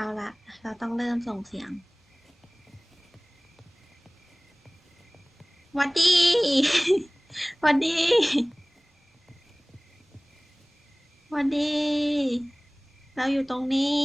เอาละเราต้องเริ่มส่งเสียงหวัดดีหวัดดีหวัดดี เราอยู่ตรงนี้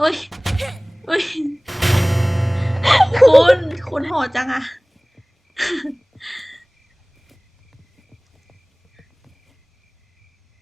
อุ้ยอุ้ยคุณ คุณโหดจังอะ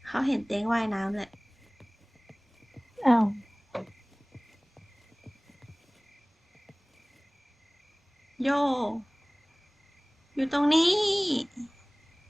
เขาเห็นเต้งว่ายน้ำเลย อ้าวโย อยู่ตรงนี้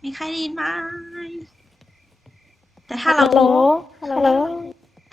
มีใครได้ยินไหมแต่ถ้าเราฮัลโหลทุบฮัลโหล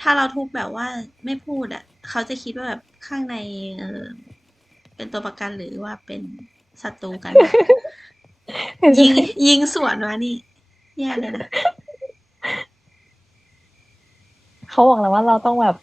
ถ้าเราทุบแบบว่าไม่พูดอะ เขาจะคิดว่าแบบข้างในเออเป็นตัวประกันหรือว่าเป็นศัตรูกัน ยิงยิงสวนมานี่ แย่เลยนะ เขาบอกแล้วว่าเราต้องแบบ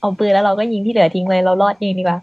เอาปืนแล้วเราก็ยิงที่เหลือทิ้งเลยเรารอดยิงดีกว่า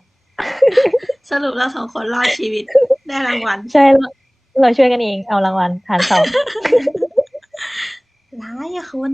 สรุปเราสองคนรอดชีวิตได้รางวัลใช่เราเราช่วยกันเองเอารางวัลฐานสองร้ายอะคุณ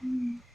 อืม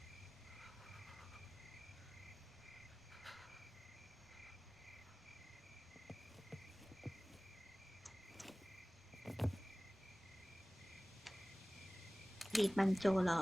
ดีดมันโจเหรอ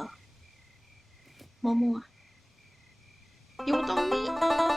มัวมัวอยู่ตรงนี้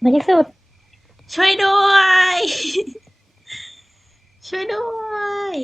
ในที่สุด ช่วยด้วย ช่วยด้วย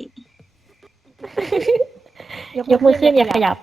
ยกมือขึ้นอย่าขยับ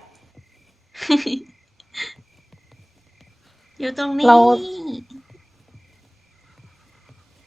อยู่ตรงนี้ เรา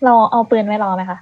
เราเอาปืนไว้รอไหมคะ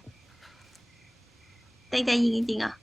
เต็งใจยิงจริงๆเหรอะ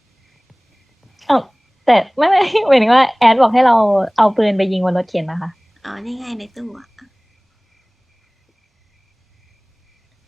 เอ้า แต่ไม่ไม่หมายถึงว่าแอดบอกให้เราเอาปืนไปยิงบนรถเข็นนะคะ อ๋อ นี่ไงในตู้อะ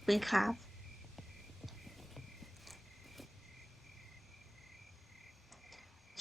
ปืนครับ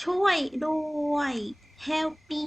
ช่วยด้วย help me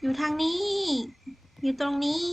อยู่ทางนี้ อยู่ตรงนี้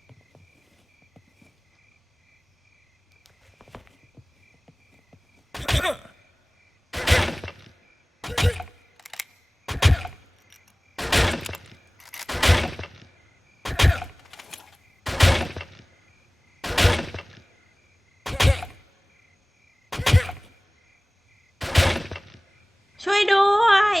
ช่วยด้วย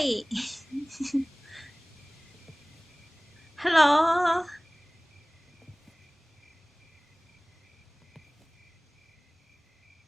ฮัลโหล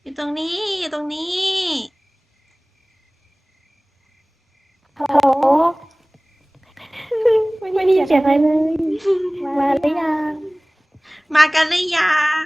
อยู่ตรงนี้ อยู่ตรงนี้ ฮัลโหลไม่ได้ยินเสียงอะไรเลย มาหรือยัง มากันหรือยัง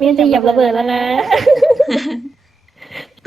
มีจะเหยียบระเบิดแล้วนะ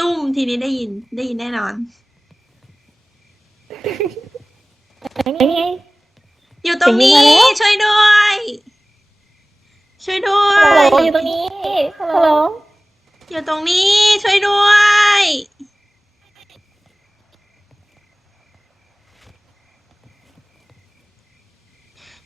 ตุ้มทีนี้ได้ยินได้ยินแน่นอน นี่ไง อยู่ตรงนี้ เสียงยิงมาแล้ว ช่วยด้วย ช่วยด้วฮัลโหลยอยู่ตรงนี้ฮัลโหลอยู่ตรงนี้ช่วยด้วย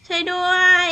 ช่วยด้วย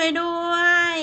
ช่วยด้วย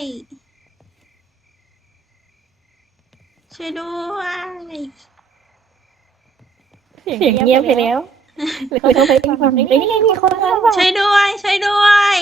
ช่วยด้วยเสียงเงียบไปแล้วหรือเขาต้องไปอีกฝั่งหนึ่งเอ้ยนี่ไงมีคนมาแล้วช่วยด้วยช่วยด้วย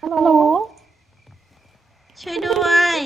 ฮัลโหลช่วยด้วย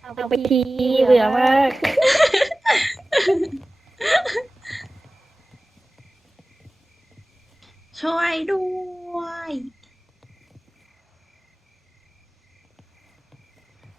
เอาไปทีเบื่อมาก ช่วยด้วย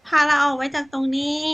พาเราออกไว้จากตรงนี้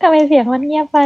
ทำไมเสียงมันเงียบไป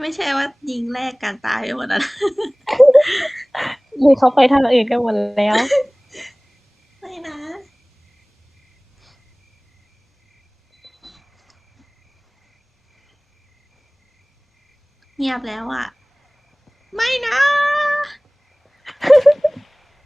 ไม่ใช่ว่ายิงแลกการตายไปหมดแล้วนะหรือเขาไปทางอื่นกันหมดแล้ว ไม่นะ เงียบแล้วอะ ไม่นะ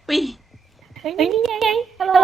วิเฮ้ยนี่ไงฮัลโหล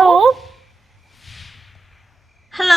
ฮัลโหล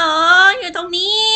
อยู่ตรงนี้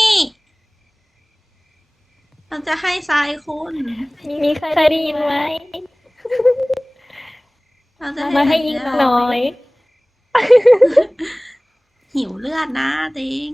เราจะให้ทรายคุณ มีใครได้ยินไหมเราจะมาให้ยิงหน่อย หิวเลือดนะติง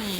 นี่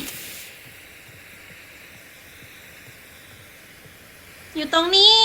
อยู่ตรงนี้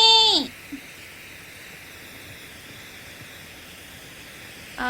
เอ่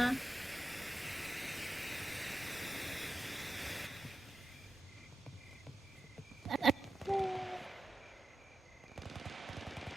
อ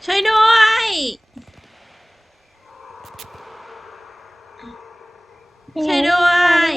ช่วยด้วย ช่วยด้วย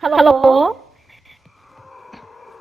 ฮัลโหล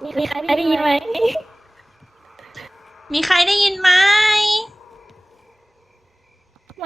มีใครได้ยินไหม มีใครได้ยินไหม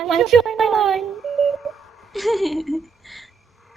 มันช่วยหน่อย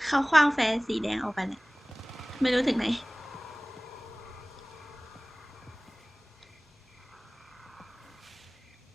เขาคว้างแฟนสีแดงออกไปเนี่ยไม่รู้ถึงไหน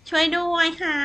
ช่วยด้วยค่ะ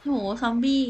โห ซอมบี้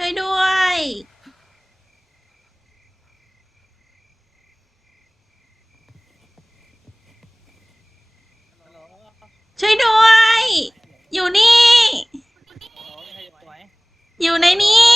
ช่วยด้วย ช่วยด้วย อยู่นี่ อยู่ในนี้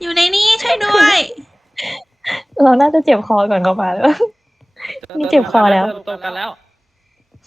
อยู่ในนี้ช่วยด้วย เราน่าจะเจ็บคอก่อนเข้ามาแล้ว นี่เจ็บคอแล้วตัวกันแล้ว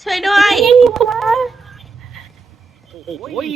ช่วยด้วยโอ้ย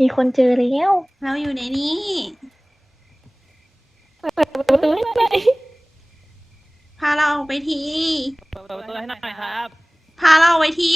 มีคนเจอแล้ว เราอยู่ในนี้เปิดประตูให้หน่อยพาเราออกไปที เปิดประตูให้หน่อยครับ พาเราออกไปที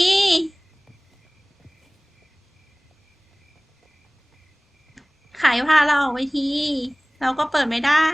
ขายพาเราออกไปที เราก็เปิดไม่ได้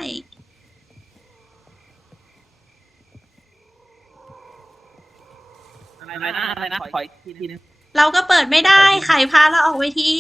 อะไรนะอะไรนะขออีกทีนึง เราก็เปิดไม่ได้ขายพาเราออกไปที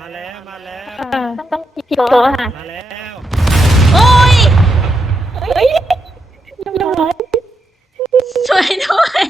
มาแล้วมาแล้วอ่าต้องพี่โตค่ะมาแล้วโอ้ย เฮ้ยเรียบร้อยช่วยด้วย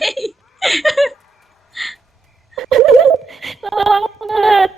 ระวังเถิด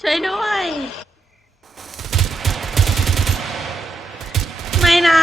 ช่วยด้วย ไม่นะ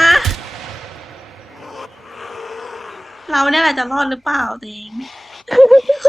เราเนี่ยแหละจะรอดหรือเปล่าตัวเองข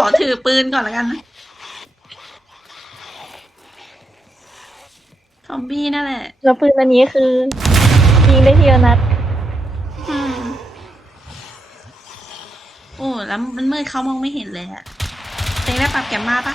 อถือปืนก่อนแล้วกันนะซอมบี้นั่นแหละ แล้วปืนอันนี้คือยิงได้ทีละนัด อืมโอ้แล้วมันมืดเขามองไม่เห็นเลยอะเต็งได้ปรับแกมมาปะ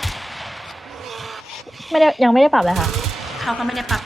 ไม่ได้ยังไม่ได้ปรับเลยค่ะ เขาก็ไม่ได้ปรับ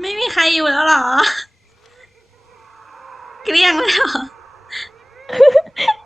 ไม่มีใครอยู่แล้วเหรอ เกลี้ยงเลยเหรอ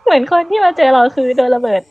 เหมือนคนที่มาเจอเราคือโดนระเบิด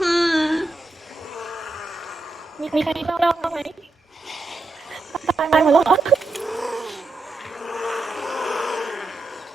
อืมมีใครเล่าบ้างไหมตายหมดแล้วเหรอ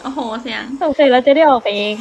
โอ้โหเสียงสงสัยเราจะได้ออกไปเอง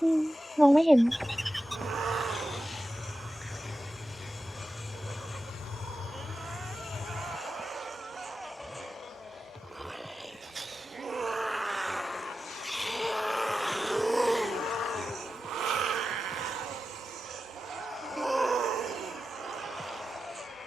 อืมมองไม่ เห็น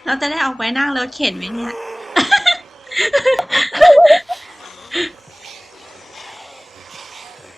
เราจะได้ออกไปนั่งรถเข็นไหมเนี่ย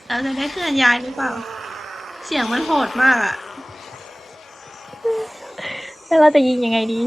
เราจะได้เคลื่อนย้ายหรือเปล่า สียงมันโหดมากอะแล้วเราจะยิงยังไงดี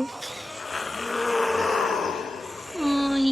อืย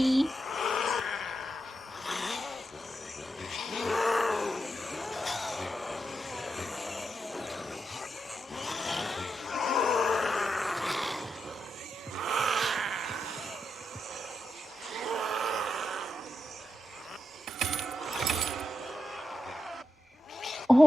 โอ้โห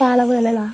ปลา ระเบิดเลยเหรอ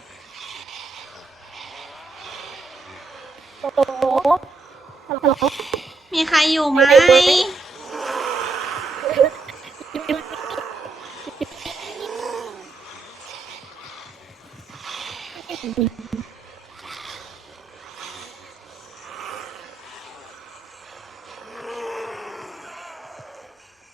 โอ้โหฮัลโหลมีใครอยู่ไหม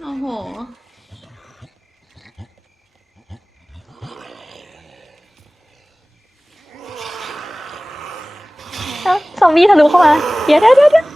โอ้โห เอ้าซอมบี้ทะลุเข้ามา เดี๋ยวเดี๋ยวเดี๋ยวเดี๋ยว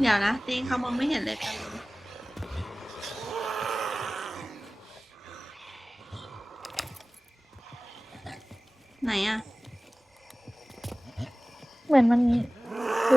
เดี๋ยวนะตีเขามองไม่เห็นเลยกันไหนอะเหมือนมัน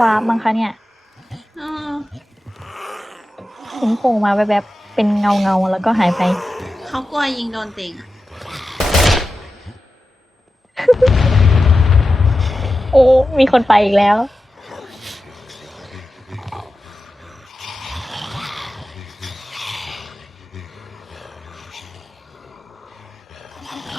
วาร์ปมั้งคะเนี่ยเออเห็นโผล่มาแบบๆเป็นเงาเงาๆแล้วก็หายไป เขากลัวยิงโดนติงอะ โอ้ มีคนไปอีกแล้ว